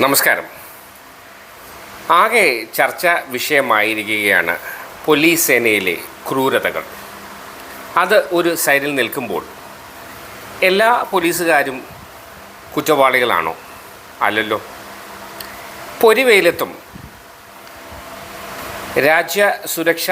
നമസ്കാരം. ആകെ ചർച്ച വിഷയമായിരിക്കുകയാണ് പോലീസ് സേനയിലെ ക്രൂരതകൾ. അത് ഒരു സൈഡിൽ നിൽക്കുമ്പോൾ എല്ലാ പോലീസുകാരും കുറ്റവാളികളാണോ? അല്ലല്ലോ. പൊരിവെയിലത്തും രാജ്യ സുരക്ഷ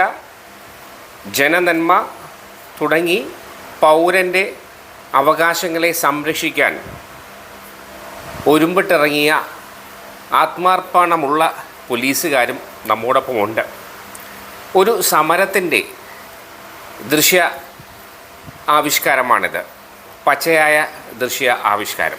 ജനനന്മ തുടങ്ങി പൗരന്റെ അവകാശങ്ങളെ സംരക്ഷിക്കാൻ ഒരുമ്പിട്ടിറങ്ങിയ ആത്മാർപ്പണമുള്ള പോലീസുകാരും നമ്മോടൊപ്പമുണ്ട്. ഒരു സമരത്തിന്റെ ദൃശ്യ ആവിഷ്കാരമാണിത്. പച്ചയായ ദൃശ്യ ആവിഷ്കാരം.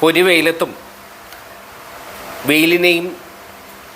പൊരിവെയിലത്തും വെയിലിനെയും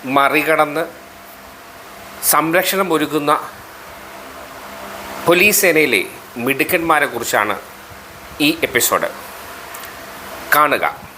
മറികടന്ന് സംരക്ഷണം ഒരുക്കുന്ന പോലീസ് സേനയിലെ മിടുക്കന്മാരെ കുറിച്ചാണ് ഈ എപ്പിസോഡ്. കാണുക.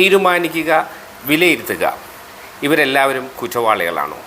തീരുമാനിക്കുക വിലയിരുത്തുക. ഇവരെല്ലാവരും കുറ്റവാളികളാണോ.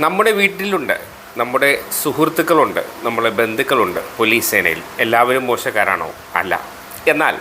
നമ്മുടെ വീട്ടിലുണ്ട് നമ്മുടെ സുഹൃത്തുക്കളുണ്ട് നമ്മുടെ ബന്ധുക്കളുണ്ട് പോലീസ് സേനയിൽ. എല്ലാവരും മോശക്കാരാണോ? അല്ല. എന്നാൽ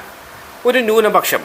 ഒരു ന്യൂനപക്ഷം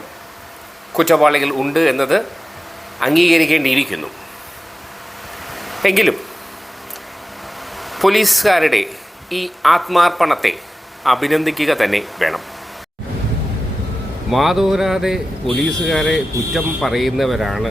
കുറ്റവാളികൾ ഉണ്ട് എന്നത് അംഗീകരിക്കേണ്ടിയിരിക്കുന്നു. എങ്കിലും പോലീസുകാരുടെ ഈ ആത്മാർപ്പണത്തെ അഭിനന്ദിക്കുക തന്നെ വേണം. മാതോരാതെ പോലീസുകാരെ കുറ്റം പറയുന്നവരാണ്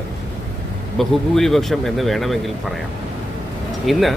ബഹുഭൂരിപക്ഷം എന്ന് വേണമെങ്കിൽ പറയാം. ഇന്ന്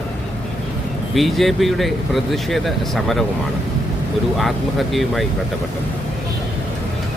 ബി ജെ പിയുടെ പ്രതിഷേധ സമരവുമാണ് ഒരു ആത്മഹത്യയുമായി ബന്ധപ്പെട്ടത്.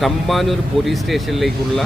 തമ്പാനൂർ പോലീസ് സ്റ്റേഷനിലേക്കുള്ള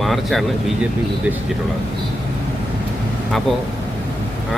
മാർച്ചാണ് ബി ജെ പി ഉദ്ദേശിച്ചിട്ടുള്ളത്. അപ്പോൾ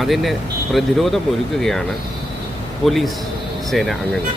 അതിന് പ്രതിരോധം ഒരുക്കുകയാണ് പോലീസ് സേന അംഗങ്ങൾ.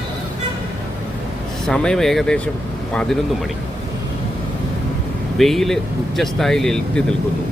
സമയം ഏകദേശം പതിനൊന്ന് മണി. വെയിൽ ഉച്ചസ്ഥായിൽ എത്തി നിൽക്കുന്നു.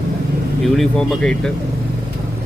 യൂണിഫോമൊക്കെ ഇട്ട്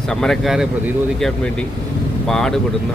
സമരക്കാരെ പ്രതിരോധിക്കാൻ വേണ്ടി പാടുപെടുന്ന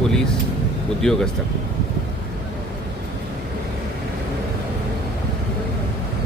പോലീസ് ഉദ്യോഗസ്ഥർ.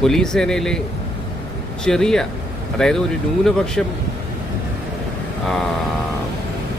പോലീസ് സേനയിലെ ചെറിയ അതായത് ഒരു ന്യൂനപക്ഷം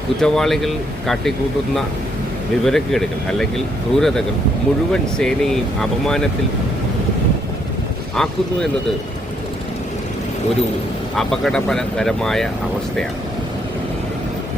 കുറ്റവാളികൾ കാട്ടിക്കൂട്ടുന്ന വിവരക്കേടുകൾ അല്ലെങ്കിൽ ക്രൂരതകൾ മുഴുവൻ സേനയെയും അപമാനത്തിൽ ആക്കുന്നു എന്നത് ഒരു അപകടകരമായ അവസ്ഥയാണ്.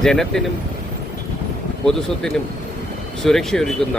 ജനത്തിനും പൊതുസ്വത്തിനും സുരക്ഷയൊരുക്കുന്ന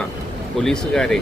പോലീസുകാരെ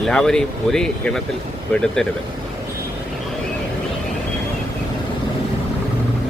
എല്ലാവരെയും ഒരേ ഗണത്തിൽ പെടുത്തരുത്.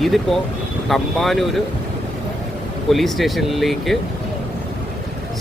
ഇതിപ്പോൾ തമ്പാനൂർ പോലീസ് സ്റ്റേഷനിലേക്ക്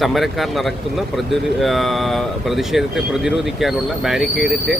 സമരക്കാർ നടത്തുന്ന പ്രതി പ്രതിഷേധത്തെ പ്രതിരോധിക്കാനുള്ള ബാരിക്കേഡിന്റെ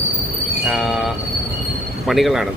പണികളാണ്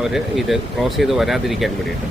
അവർ ഇത് ക്രോസ് ചെയ്ത് വരാതിരിക്കാൻ വേണ്ടിയിട്ട്.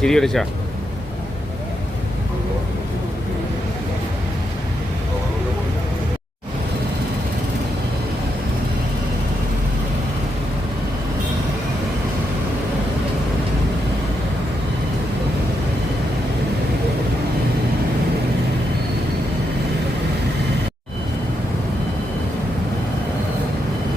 ചിരി അടിച്ചാ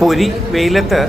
പൊരി വെയിലത്ത്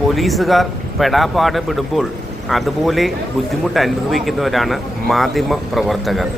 പോലീസുകാർ പെടാപ്പാട് പെടുമ്പോൾ അതുപോലെ ബുദ്ധിമുട്ട് അനുഭവിക്കുന്നവരാണ് മാധ്യമ പ്രവർത്തകർ.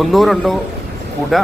ഒന്നോ രണ്ടോ കുട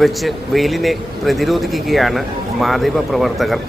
വെച്ച് വെയിലിനെ പ്രതിരോധിക്കുകയാണ് മാധ്യമ പ്രവർത്തകർ.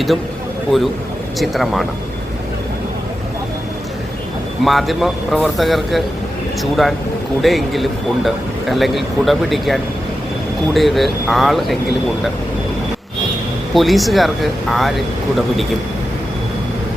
ഇതും ഒരു ചിത്രമാണ്. മാധ്യമ പ്രവർത്തകർക്ക് ചൂടാൻ കുടയെങ്കിലും ഉണ്ട്. അല്ലെങ്കിൽ കുട പിടിക്കാൻ കൂടെ ഒരു ആൾ എങ്കിലും ഉണ്ട്. പോലീസുകാർക്ക് ആര് കുട പിടിക്കും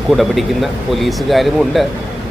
കുട പിടിക്കുന്ന പോലീസുകാരുമുണ്ട്.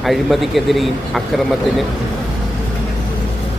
അഴിമതിക്കെതിരെയും അക്രമത്തിന്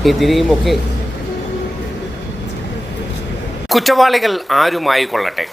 എതിരെയുമൊക്കെ. കുറ്റവാളികൾ ആരുമായി കൊള്ളട്ടെ?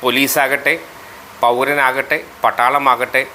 പോലീസാകട്ടെ പൗരനാകട്ടെ പട്ടാളമാകട്ടെ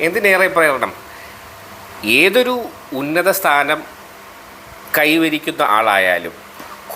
എന്തിനേറെ പ്രേരണം? ഏതൊരു ഉന്നത സ്ഥാനം കൈവരിക്കുന്ന ആളായാലും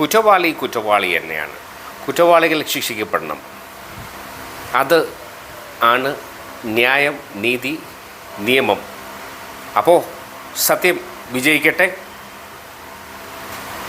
കുറ്റവാളി കുറ്റവാളി തന്നെയാണ്. കുറ്റവാളികൾ ശിക്ഷിക്കപ്പെടണം. അത് ആണ് ന്യായം നീതി നിയമം. അപ്പോൾ സത്യം വിജയിക്കട്ടെ.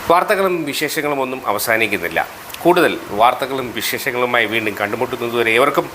വാർത്തകളും വിശേഷങ്ങളും ഒന്നും അവസാനിക്കുന്നില്ല. കൂടുതൽ വാർത്തകളും വിശേഷങ്ങളുമായി വീണ്ടും കണ്ടുമുട്ടുന്നതുവരെ ഏവർക്കും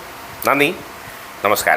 നന്ദി. നമസ്കാരം.